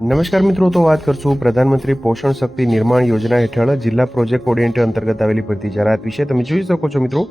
નમસ્કાર મિત્રો, તો વાત કરશું પ્રધાનમંત્રી પોષણ શક્તિ નિર્માણ યોજના હેઠળ જિલ્લા પ્રોજેક્ટ કોર્ડિનેટર અંતર્ગત આવેલી ભરતી જાહેરાત વિશે. તમે જોઈ શકો છો મિત્રો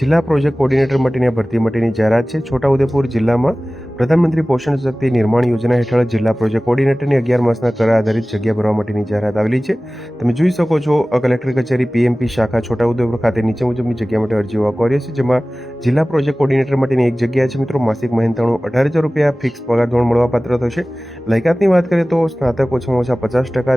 જિલ્લા પ્રોજેક્ટ કોર્ડિનેટર માટેની ભરતી માટેની જાહેરાત છે. છોટાઉદેપુર જિલ્લામાં પ્રધાનમંત્રી પોષણ શક્તિ નિર્માણ યોજના હેઠળ જિલ્લા પ્રોજેક્ટ કોર્ડિનેટરની અગિયાર માસના કરાર આધારિત જગ્યા ભરવા માટેની જાહેરાત આવેલી છે. તમે જોઈ શકો છો કલેક્ટર કચેરી પીએમપી શાખા છોટાઉદેપુર ખાતે નીચે મુજબની જગ્યા માટે અરજીઓ આપવા છે, જેમાં જિલ્લા પ્રોજેક્ટ કોર્ડિનેટર માટેની એક જગ્યા છે. મિત્રો, માસિક મહેનતાણું અઢાર હજાર રૂપિયા ફિક્સ પગાર ધોરણ મળવાપાત્ર થશે. લાયકાતની વાત કરીએ તો સ્નાતક ઓછામાં ઓછા પચાસ ટકા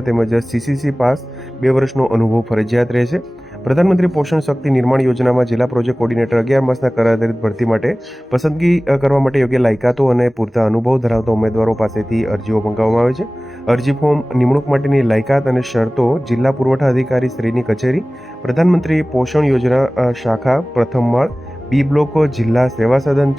તેમજ સીસીસી પાસ બે વર્ષનો અનુભવ ફરજિયાત રહેશે. પ્રધાનમંત્રી પોષણ શક્તિ નિર્માણ યોજનામાં જિલ્લા પ્રોજેક્ટ કોર્ડિનેટર અગિયાર માસના કર આધારિત ભરતી માટે પસંદગી કરવા માટે યોગ્ય લાયકાતો અને પૂરતા અનુભવ ધરાવતા ઉમેદવારો પાસેથી અરજીઓ મંગાવવામાં આવે છે. અરજી ફોર્મ નિમણૂક માટેની લાયકાત અને શરતો જિલ્લા પુરવઠા અધિકારી શ્રીની કચેરી, પ્રધાનમંત્રી પોષણ યોજના શાખા, પ્રથમ માળ બી બ્લોકો જિલ્લા સેવા સદન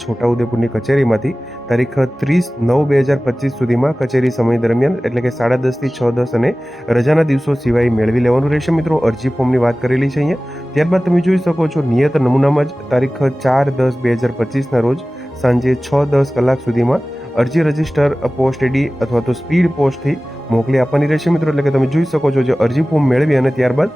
છોટાઉદેપુરની કચેરીમાંથી તારીખ ત્રીસ નવ બે હજાર પચીસ સુધીમાં કચેરી સમય દરમિયાન એટલે કે સાડા દસથી છ દસ અને રજાના દિવસો સિવાય મેળવી લેવાનું રહેશે. મિત્રો, અરજી ફોર્મની વાત કરેલી છે અહીંયા. ત્યારબાદ તમે જોઈ શકો છો, નિયત નમૂનામાં જ તારીખ ચાર દસ બે હજાર પચીસના રોજ સાંજે છ દસ કલાક સુધીમાં અરજી રજિસ્ટર, પોસ્ટ એડી અથવા તો સ્પીડ પોસ્ટથી મોકલી આપવાની રહેશે મિત્રો. એટલે કે તમે જોઈ શકો છો જે અરજી ફોર્મ મેળવી અને ત્યારબાદ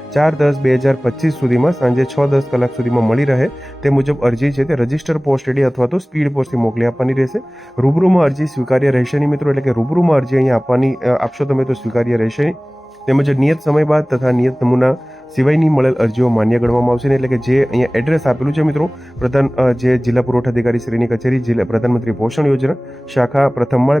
ચાર દસ બે હજાર પચીસ સુધીમાં સાંજે છ દસ કલાક સુધીમાં મળી રહે તે મુજબ અરજી છે તે રજિસ્ટર પોસ્ટ એડી અથવા તો સ્પીડ પોસ્ટથી મોકલી આપવાની રહેશે. રૂબરૂમાં અરજી સ્વીકાર્ય રહેશે નહીં મિત્રો. એટલે કે રૂબરૂમાં અરજી અહીંયા આપવાની આપશો તમે તો સ્વીકાર્ય રહેશે નહીં. તેમજ નિયત સમય બાદ તથા નિયત નમૂના સિવાયની મળેલ અરજીઓ માન્ય ગણવામાં આવશે એટલે કે જે અહીંયા એડ્રેસ આપેલું છે મિત્રો, પ્રધાન જે જિલ્લા પુરવઠા અધિકારી શ્રીની કચેરી, જિલ્લા પ્રધાનમંત્રી પોષણ યોજના શાખા પ્રથમ માળ,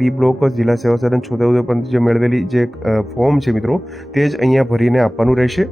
બી બ્લોક, જિલ્લા સેવા સદન છોટાઉદેપુર જે મેળવેલી જે ફોર્મ છે મિત્રો, તે જ અહીંયા ભરીને આપવાનું રહેશે.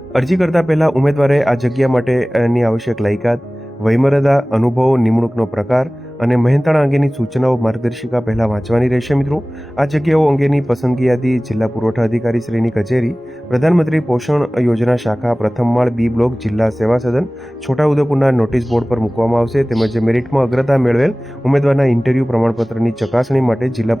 અરજી કરતા પહેલા ઉમેદવારે આ જગ્યા માટેની આવશ્યક લાયકાત વયમર્યાદા અનુભવો નિમણૂકનો પ્રકાર અને મહેનતાણા અંગેની સૂચનાઓ માર્ગદર્શિકા પહેલાં વાંચવાની રહેશે મિત્રો. આ જગ્યાઓ અંગેની પસંદગી યાદી જિલ્લા પુરવઠા અધિકારી શ્રીની કચેરી, પ્રધાનમંત્રી પોષણ યોજના શાખા, પ્રથમ માળ બી બ્લોક, જિલ્લા સેવા સદન, છોટાઉદેપુરના નોટિસ બોર્ડ પર મૂકવામાં આવશે તેમજ મેરિટમાં અગ્રતા મેળવેલ ઉમેદવારના ઇન્ટરવ્યૂ પ્રમાણપત્રની ચકાસણી માટે જિલ્લા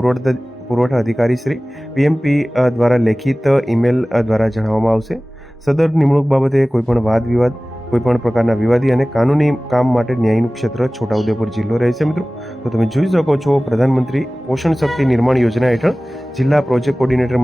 પુરવઠા પુરવઠા અધિકારી શ્રી પીએમપી દ્વારા લેખિત ઈમેલ દ્વારા જણાવવામાં આવશે. સદર નિમણૂક બાબતે કોઈપણ વાદ વિવાદ કોઈપણ પ્રકારના વિવાદી અને કાનૂની કામ માટે ન્યાયનું ક્ષેત્ર છોટાઉદેપુર જિલ્લો રહેશે મિત્રો. તો તમે જોઈ શકો છો પ્રધાનમંત્રી પોષણ શક્તિ નિર્માણ યોજના હેઠળ જિલ્લા પ્રોજેક્ટ કોર્ડિનેટર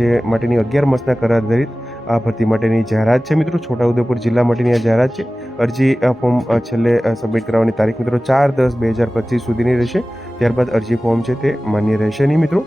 જે માટેની અગિયાર માસના કરાર આધારિત આ ભરતી માટેની જાહેરાત છે મિત્રો. છોટાઉદેપુર જિલ્લા માટેની આ જાહેરાત છે. અરજી ફોર્મ છેલ્લે સબમિટ કરાવવાની તારીખ મિત્રો ચાર દસ બે હજાર પચીસ સુધીની રહેશે. ત્યારબાદ અરજી ફોર્મ છે તે માન્ય રહેશે નહીં મિત્રો.